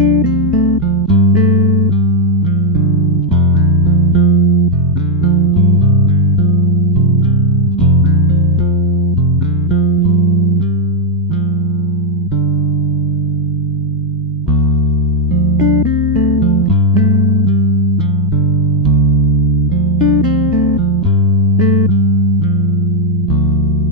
Música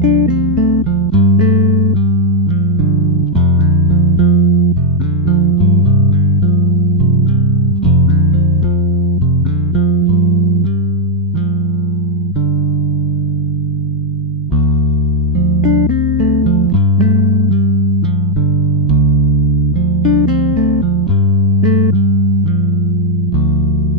thank you